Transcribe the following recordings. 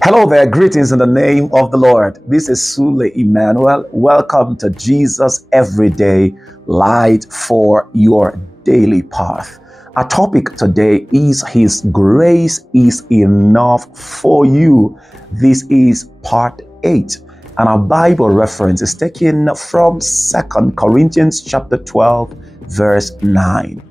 Hello there, greetings in the name of the Lord. This is Sule Emmanuel. Welcome to Jesus Everyday Light for your daily path. Our topic today is His grace is enough for you. This is part 8. And our Bible reference is taken from Second Corinthians chapter 12, verse 9.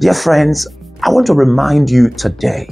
Dear friends, I want to remind you today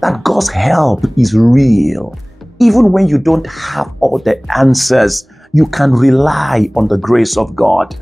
that God's help is real. Even when you don't have all the answers, you can rely on the grace of God.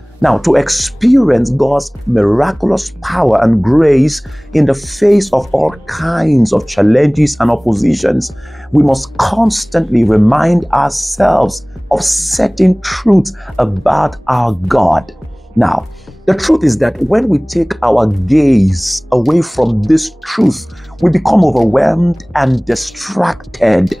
Now, to experience God's miraculous power and grace in the face of all kinds of challenges and oppositions, we must constantly remind ourselves of certain truths about our God. Now, the truth is that when we take our gaze away from this truth, we become overwhelmed and distracted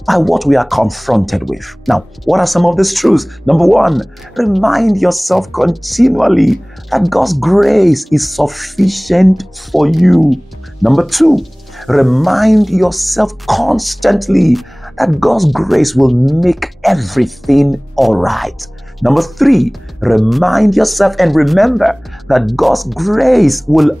by what we are confronted with. Now, what are some of these truths? Number one, remind yourself continually that God's grace is sufficient for you. Number two, remind yourself constantly that God's grace will make everything all right. Number three, remind yourself and remember that God's grace will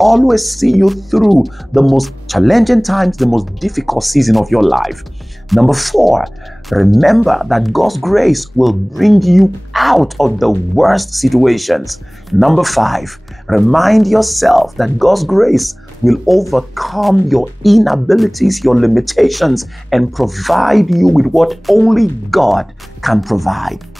always see you through the most challenging times, the most difficult season of your life. Number four, remember that God's grace will bring you out of the worst situations. Number five, remind yourself that God's grace will overcome your inabilities, your limitations, and provide you with what only God can provide.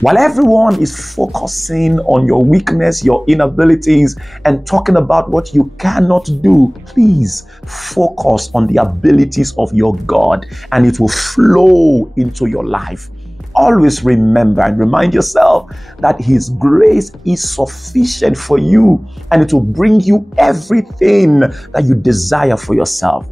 While everyone is focusing on your weakness, your inabilities, and talking about what you cannot do, please focus on the abilities of your God and it will flow into your life. Always remember and remind yourself that His grace is sufficient for you and it will bring you everything that you desire for yourself.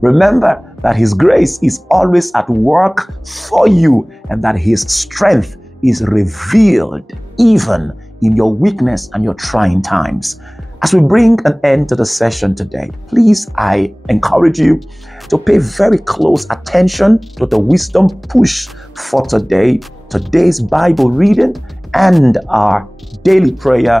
Remember that His grace is always at work for you and that His strength is revealed even in your weakness and your trying times. As we bring an end to the session today, please, I encourage you to pay very close attention to the wisdom push for today, today's Bible reading, and our daily prayer,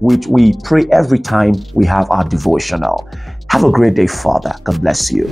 which we pray every time we have our devotional. Have a great day, Father. God bless you.